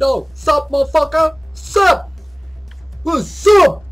No, sup, motherfucker? Sup? What's up?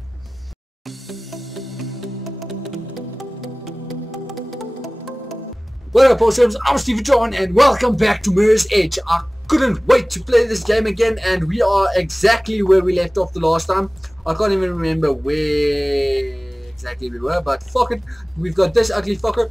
What up, awesomes? I'm Stevie John, and welcome back to Mirror's Edge. I couldn't wait to play this game again, and we are exactly where we left off the last time. I can't even remember where exactly we were, but fuck it. We've got this ugly fucker.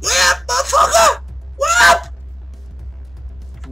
What, motherfucker?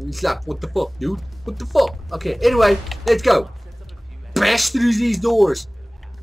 He's like, what the fuck, dude? What the fuck? Okay, anyway, let's go. Bash through these doors.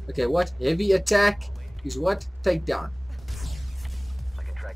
Okay, what? Heavy attack is what? Takedown.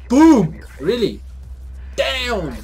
Boom! Really? Down!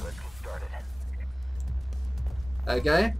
Okay.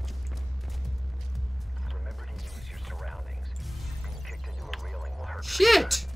Shit!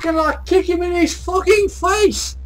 Can like kick him in his fucking face!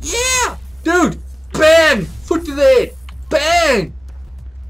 Yeah! Dude! Bang! Foot to the head! Bang!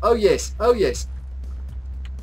Oh yes, oh yes.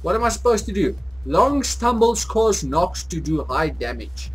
What am I supposed to do? Long stumbles cause knocks to do high damage.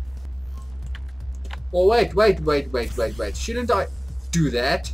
Oh wait, wait, wait, wait, wait, wait. Shouldn't I do that?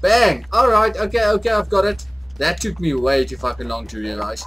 Bang! Alright, okay, okay, I've got it. That took me way too fucking long to realize.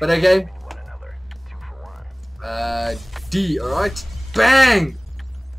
But okay. Uh, D, alright? Bang!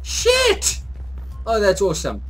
Shit! Oh, that's awesome.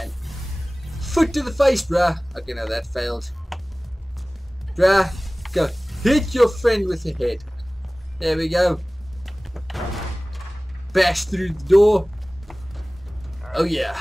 And foot to the face, bruh. Okay, now that failed. Bruh, go. Hit your friend with the head. There we go. Bash through the door. Oh yeah.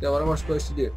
Now what am I supposed to do?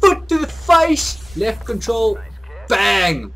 Foot to the face! Left control. Bang!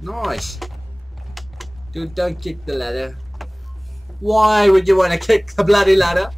Nice. Dude, don't kick the ladder. Why would you want to kick the bloody ladder?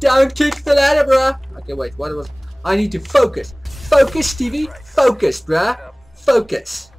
Don't kick the ladder, bruh. Okay, wait, what was... I need to focus. Focus, Stevie. Focus, bruh. Focus.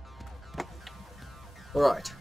Alright.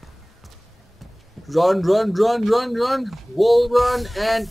Run, run, run, run, run. Wall run and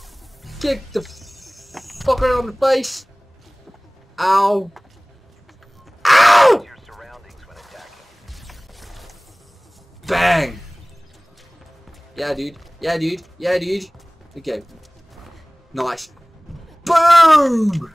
kick the fucker on the face. Ow. Ow! Bang. Yeah, dude. Yeah, dude. Yeah, dude. Okay. Nice. Boom!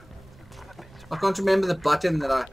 I can't remember the button that I...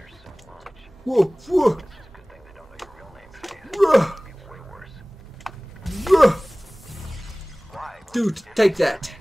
Whoa, whoa. Dude, take that.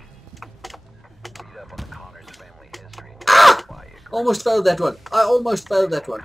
Ah! Almost failed that one. I almost failed that one.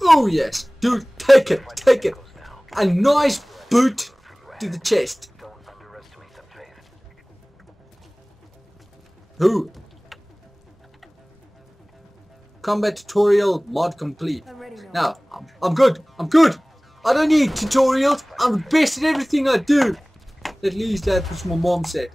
Oh yes, dude, take it, take it. A nice boot to the chest. Who? Combat tutorial mod complete. Now, I'm, I'm good, I'm good. I don't need tutorials, I'm the best at everything I do. At least that's what my mom said.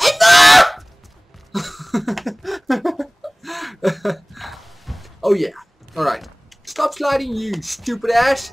oh yeah, alright. Stop sliding, you stupid ass.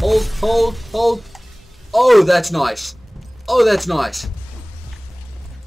Hold, hold, hold. Oh, that's nice. Oh, that's nice.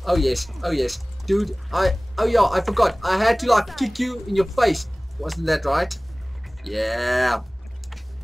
Oh, yes. Oh, yes. Dude, I... Oh, yeah, I forgot. I had to, like, kick you in your face. Wasn't that right? Yeah.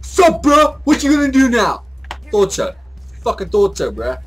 Sup, bro? What you gonna do now? Thought so. Fucking thought so, bro.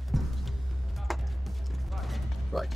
Right.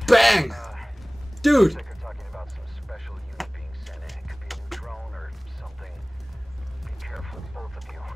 Bang! Dude!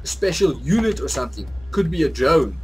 A special unit or something. Could be a drone.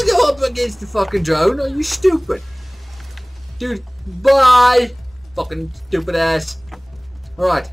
To go up against the fucking drone. Are you stupid? Dude, bye! Fucking stupid ass. Alright.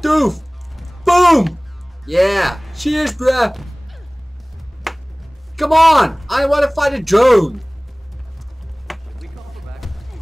Doof! Boom! Yeah! Cheers, bruh! Come on! I want to fight a drone!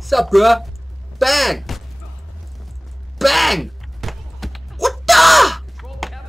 Sup, bruh? Bang! Bang! What the?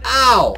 Ow!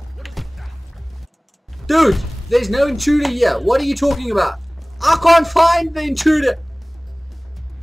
Dude, there's no intruder here. What are you talking about? I can't find the intruder.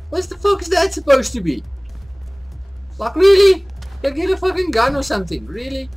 What the fuck is that supposed to be? Like, really? Yeah, get a fucking gun or something. Really?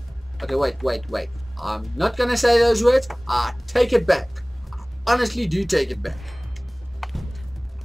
Okay, wait, wait, wait. I'm not gonna say those words. I take it back. I honestly do take it back.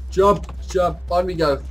Jump, jump, on we go.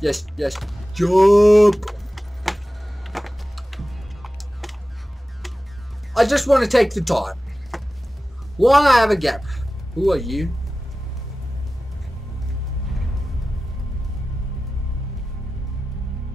Yes, yes, jump. I just want to take the time. While I have a gap. Who are you?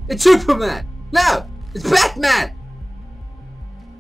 It's Superman! No! It's Batman!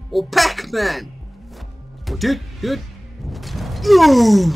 Or Pac-Man! Oh, dude, dude. Ooh!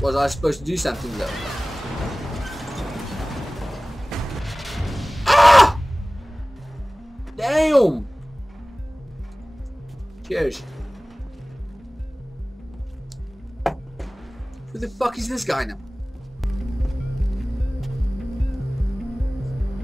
Was I supposed to do something though? Ah! Damn! Cheers. Who the fuck is this guy now?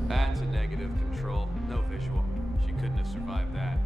That's a negative control. No visual. She couldn't have survived that.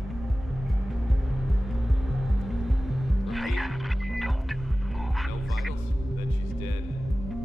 No vitals? Then she's dead.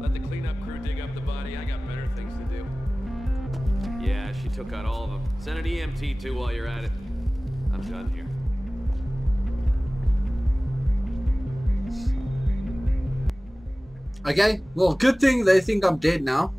Let the cleanup crew dig up the body. I got better things to do. Yeah, she took out all of them. Send an EMT too while you're at it. I'm done here. Okay, well, good thing they think I'm dead now.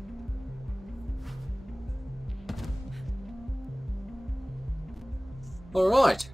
Alright.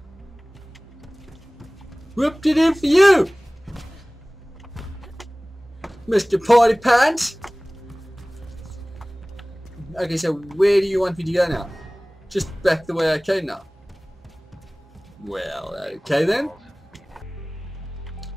Whooped it in for you! Mr. Party Pants! Okay, so where do you want me to go now? Just back the way I came now. Well, okay then.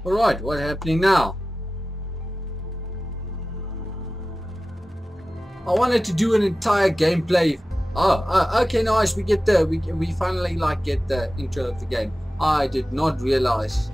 Alright, what's happening now? I wanted to do an entire gameplay. Oh, uh, okay, nice. We get the we we finally like get the intro of the game. I did not realize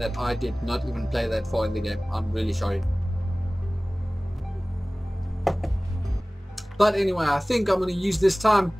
that I did not even play that far in the game. I'm really sorry. But anyway, I think I'm going to use this time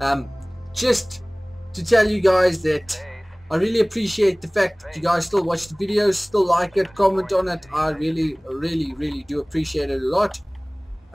um, just to tell you guys that I really appreciate the fact that you guys still watch the videos, still like it, comment on it. I really, really, really do appreciate it a lot.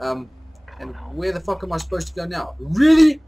Um, and where the fuck am I supposed to go now? Really?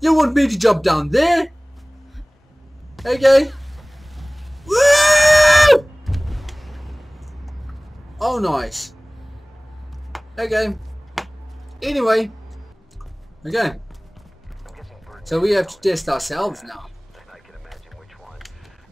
You want me to jump down there? Okay. Woo! Oh, nice. Okay. Anyway. Okay. So we have to test ourselves now. I can imagine which one.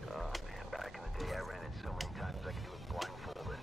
Oh man, back in the day I ran it so many times I could do it blindfolded.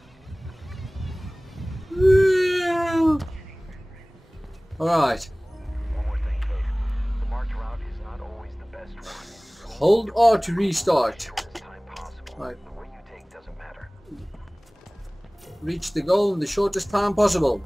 Woo! Alright. One more thing, Case. The march route is not always the best one. Hold R to restart. Shortest time possible. Right. The way you take doesn't matter. Reach the goal in the shortest time possible.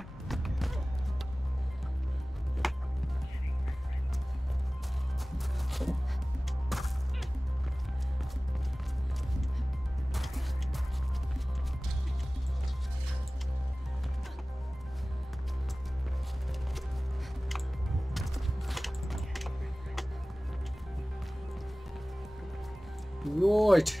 Right.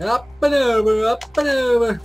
Up and over, up and over.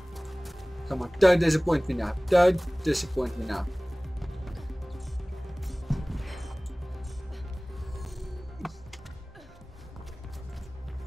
Come on, don't disappoint me now. Don't disappoint me now.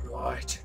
Right.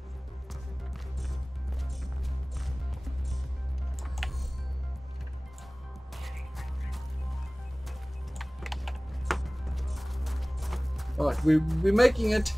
Alright, we, we're making it.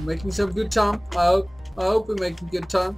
Making some good time. I hope. I hope we're making good time.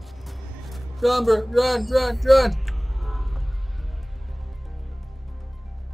Run, bro. Run, run, run.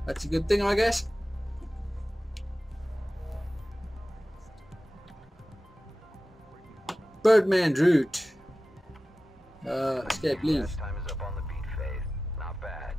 That's a good thing, I guess. Birdman route. Uh, escape, leave. Time is up on the beat. Not bad.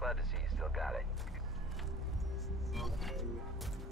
Glad to see you still got it.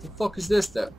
The fuck is this though?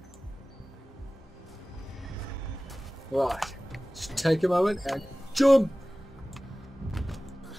Right. Just take a moment and jump!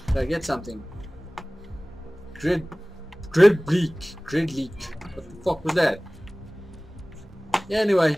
Did I get something? Grid... Grid leak. Grid leak. What the fuck was that? Yeah, anyway.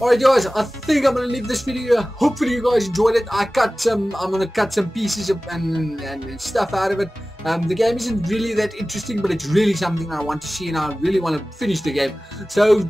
Alright guys, I think I'm gonna leave this video. Hopefully you guys enjoyed it. I cut some, I'm gonna cut some pieces and, and, and stuff out of it. Um, the game isn't really that interesting, but it's really something I want to see and I really want to finish the game. So,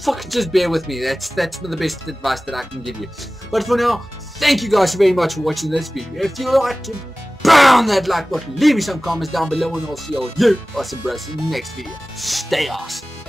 fuck, just bear with me. That's that's the best advice that I can give you. But for now, thank you guys very much for watching this video. If you liked it, pound that like button, leave me some comments down below, and I'll see all you awesome bros in the next video. Stay awesome.